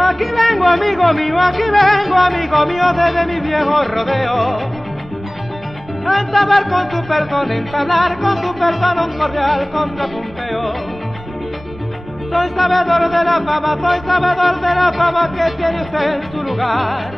aquí vengo, amigo mío, aquí vengo, amigo mío, desde mi viejo rodeo. A entablar con tu perdón, entablar con tu perdón un cordial contrapunteo. Soy sabedor de la fama, soy sabedor de la fama que tiene usted en su lugar.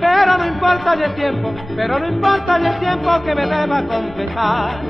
Pero no importa el tiempo, pero no importa el tiempo que me deba confesar.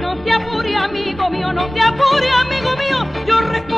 No se apure, amigo mío, no se apure, amigo mío, yo empeño.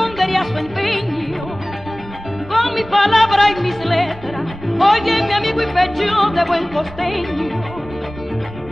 Palabra y mis letras, oye mi amigo y pecho de buen costeño.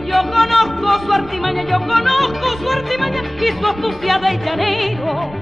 Yo conozco su artimaña, yo conozco su artimaña y su astucia de llanero.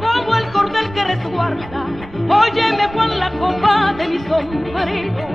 Como el cordel que resguarda, óyeme Juan la copa de mi sombrero.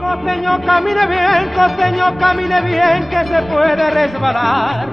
Costeño, camine bien, costeño, camine bien, que se puede resbalar.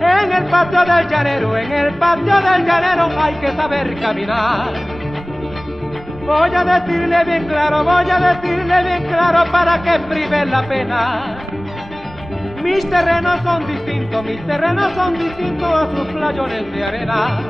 En el patio del llanero, en el patio del llanero hay que saber caminar. Voy a decirle bien claro, voy a decirle bien claro para que prive la pena. Mis terrenos son distintos, mis terrenos son distintos a sus playones de arena.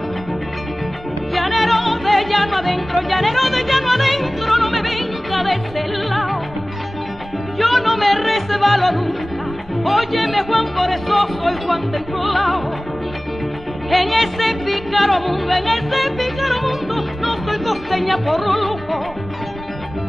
Llanero de llano adentro, llanero de llano adentro, no me venga de ese lado. Yo no me resbalo nunca, óyeme Juan, por eso soy Juan templado. En ese pícaro mundo, en ese pícaro mundo, costeña por lujo.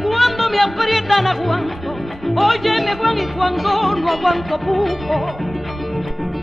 Cuando me aprietan aguanto, óyeme Juan, y cuando no aguanto pujo.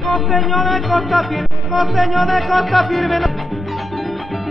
Costeño de costa firme, costeño de costa firme,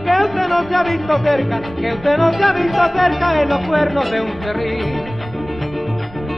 que usted no se ha visto cerca, que usted no se ha visto cerca en los cuernos de un cerril.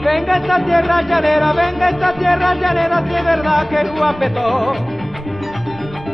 Venga esta tierra llanera, venga esta tierra llanera, si es verdad que es guapetón.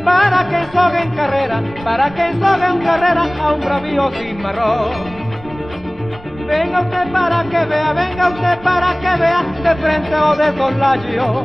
Para que sogue en carrera, para que sogue en carrera a un bravío sin marrón. Venga usted para que vea, venga usted para que vea de frente o de soslayo.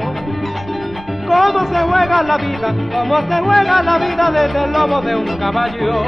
Cómo se juega la vida, cómo se juega la vida desde el lomo de un caballo.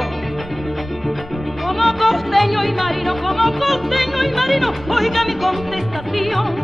Como costeño y marino, como costeño y marino, oiga mi contestación.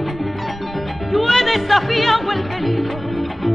Yo he desafiado el peligro,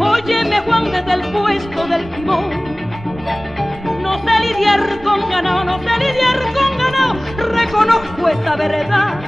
óyeme Juan desde el puesto del timón. No sé lidiar con ganado, no sé lidiar con ganado, reconozco esta verdad.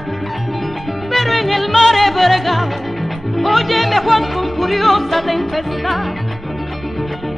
Pero en el mar he bregado, óyeme Juan con furiosa tempestad.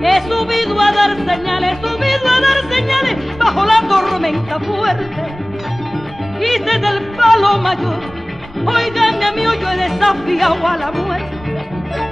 He subido a dar señales, he subido a dar señales bajo la tormenta fuerte. Y desde el palo mayor, oigan a mí, yo he desafiado a la muerte.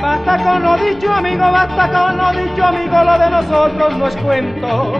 Basta con lo dicho, amigo, basta con lo dicho, amigo, lo de nosotros no es cuento.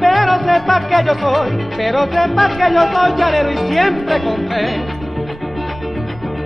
Pero sepa que yo soy, pero sepa que yo soy llanero y siempre con fe.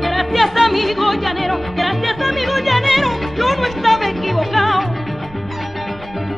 Gracias amigo llanero, gracias amigo llanero, yo no estaba equivocado.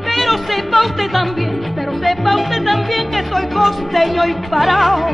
Pero sepa usted también, pero sepa usted también que soy costeño y parado.